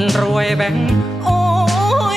นรวยแบ่งโอ้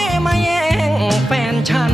ยมาแย่งแฟนฉัน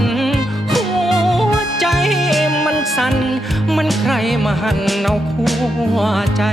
หัวใจมันสั่น มันใครมาหันเอาหัวใจ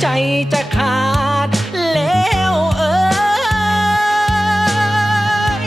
ใจจะขาดแล้วเอ้ย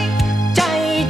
ใจ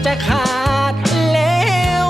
จะขาดแล้ว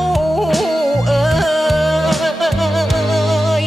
เอ้ย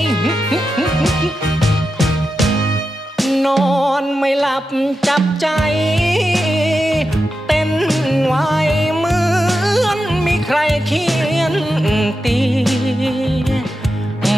นอนไม่หลับจับใจ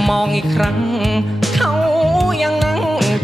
มองอีกครั้ง เขายังนั่ง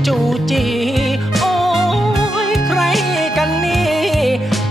จูจี โอ้ยใครกันนี่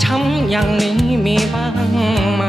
ช้ำอย่างนี้มีบ้างไหม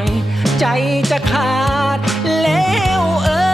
ใจจะขาดแล้วเอ้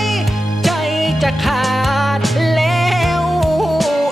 ยใจจะขาดแล้ว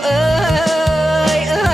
เอ้ยเอ้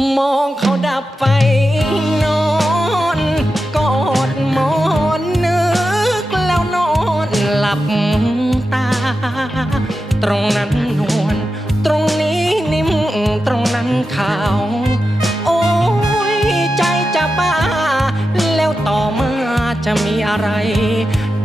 ยมองเขาดับไฟน ตรงนั้นนวลตรงนี้นิ่มตรงนั้นขาว โอ้ยใจจะบ้า แล้วต่อมาจะมีอะไร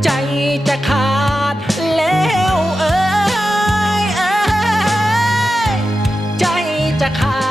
ใจจะขาดแล้วเอ้ยเอ้ยใจจะขาด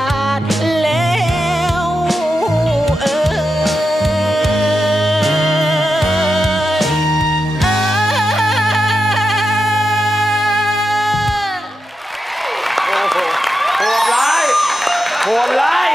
โหดร้าย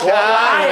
โหดร้าย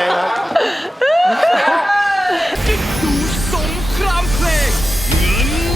ดูสงครามเพลงเงิน